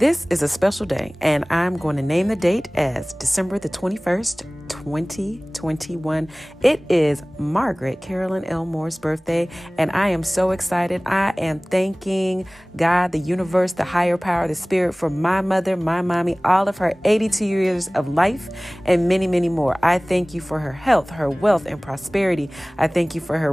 This is a special day, and I'm going to name the date as December the 21st, 2021. It is Margaret Carolyn Elmore's birthday, and I am so excited. I am thanking God, the universe, the higher power, the spirit for my mother, my mommy, all of her 82 years of life, and many, many more. I thank you for her health, her wealth, and prosperity. I thank you for her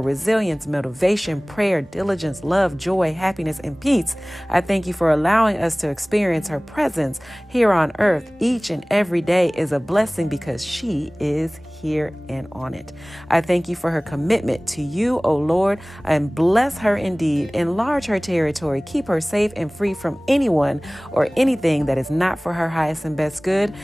resilience, motivation, prayer, diligence, love, joy, happiness, and peace. I thank you for allowing us to experience her presence here on earth each and every day is a blessing because she is here and on it. I thank you for her commitment to you, O Lord, and bless her indeed. Enlarge her territory, keep her safe and free from anyone or anything that is not for her highest and best good.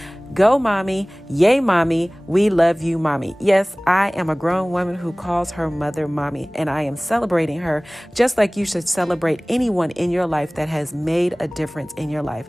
Go, mommy. Yay, mommy. We love you, mommy. Yes, I am a grown woman who calls her mother mommy, and I am celebrating her just like you should celebrate anyone in your life that has made a difference in your life.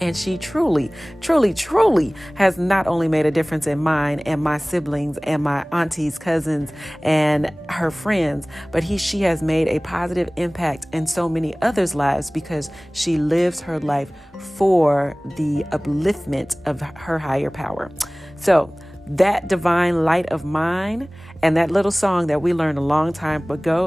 And she truly, truly, truly has not only made a difference in mine and my siblings and my aunties, cousins, and her friends, but he, she has made a positive impact in so many others' lives because she lives her life for the upliftment of her higher power. So, that divine light of mine and that little song that we learned a long time ago,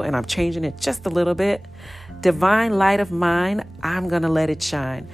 and I'm changing it just a little bit. Divine light of mine, I'm going to let it shine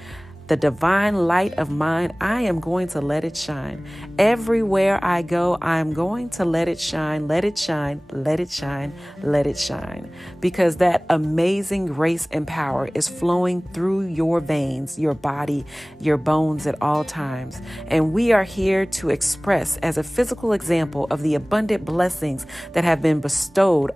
the divine light of mine, I am going to let it shine. Everywhere I go, I am going to let it shine, let it shine, let it shine, let it shine. Because that amazing grace and power is flowing through your veins, your body, your bones at all times. And we are here to express as a physical example of the abundant blessings that have been bestowed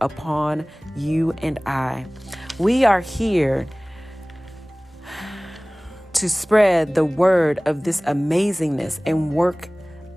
upon you and I. We are here to spread the word of this amazingness and work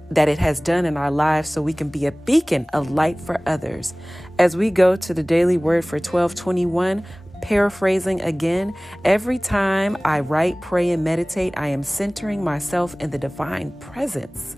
that it has done in our lives so we can be a beacon of light for others. As we go to the daily word for 1221, paraphrasing again, every time I write, pray, and meditate, I am centering myself in the divine presence.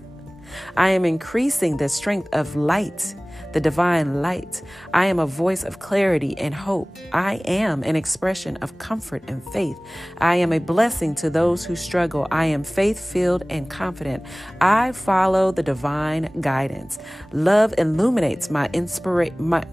I am increasing the strength of light the divine light. I am a voice of clarity and hope. I am an expression of comfort and faith. I am a blessing to those who struggle. I am faith filled and confident. I follow the divine guidance. Love illuminates my inspiration. My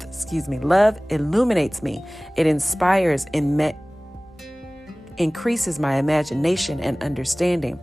excuse me, love illuminates me. It inspires and me- increases my imagination and understanding.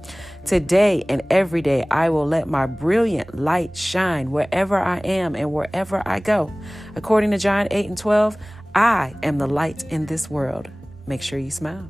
Today and every day, I will let my brilliant light shine wherever I am and wherever I go. According to John 8 and 12, I am the light in this world. Make sure you smile.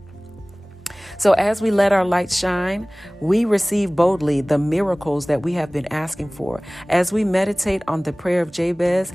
So, as we let our light shine, we receive boldly the miracles that we have been asking for. As we meditate on the prayer of Jabez,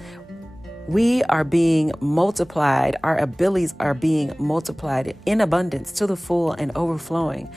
we are being multiplied. Our abilities are being multiplied in abundance to the full and overflowing.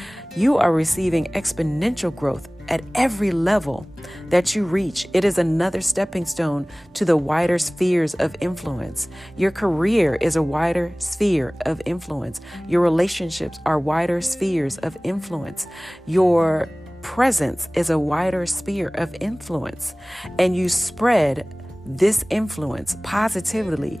You are receiving exponential growth at every level that you reach. It is another stepping stone to the wider spheres of influence. Your career is a wider sphere of influence. Your relationships are wider spheres of influence. Your presence is a wider sphere of influence. And you spread this influence positively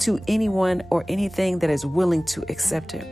to anyone or anything that is willing to accept it.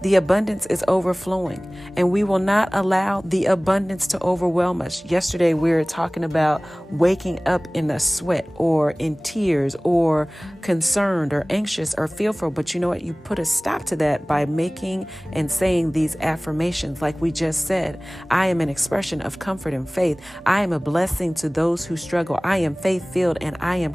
The abundance is overflowing, and we will not allow the abundance to overwhelm us. Yesterday, we were talking about waking up in a sweat or in tears or concerned or anxious or fearful. But you know what? You put a stop to that by making and saying these affirmations, like we just said I am an expression of comfort and faith. I am a blessing to those who struggle. I am faith filled and I am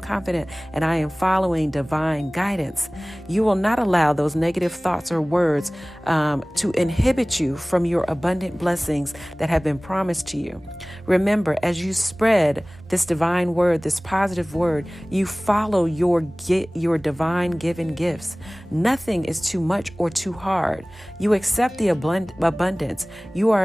confident and I am following divine guidance. You will not allow those negative thoughts or words um, to inhibit you from your abundant blessings that have been promised to you. Remember, as you spread this divine word, this positive word, you follow your get your divine given gifts. Nothing is too much or too hard. You accept the abundance. You are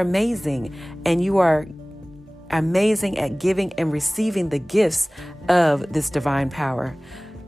amazing, and you are amazing at giving and receiving the gifts of this divine power.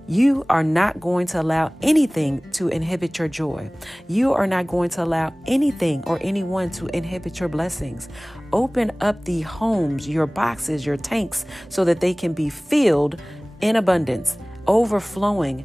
You are not going to allow anything to inhibit your joy. You are not going to allow anything or anyone to inhibit your blessings. Open up the homes, your boxes, your tanks, so that they can be filled in abundance, overflowing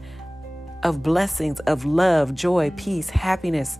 of blessings of love, joy, peace, happiness,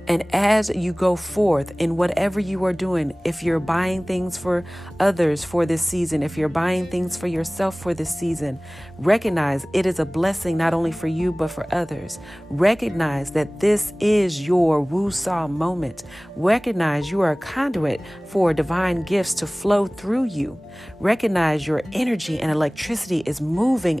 And as you go forth in whatever you are doing, if you're buying things for others for this season, if you're buying things for yourself for this season, recognize it is a blessing not only for you but for others. Recognize that this is your woo-saw moment. Recognize you are a conduit for divine gifts to flow through you. Recognize your energy and electricity is moving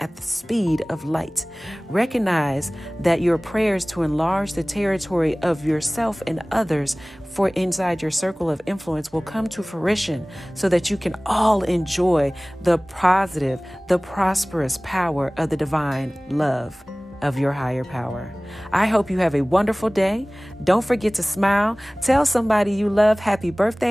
at the speed of light. Recognize that your prayers to enlarge the territory of yourself and others for inside your circle of influence will come to fruition so that you can all enjoy the positive, the prosperous power of the divine love of your higher power. I hope you have a wonderful day. Don't forget to smile. Tell somebody you love happy birthday.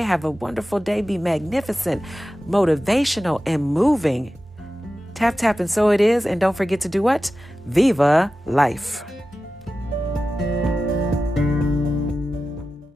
Have a wonderful day. Be magnificent, motivational, and moving. Tap, tap, and so it is. And don't forget to do what? Viva life.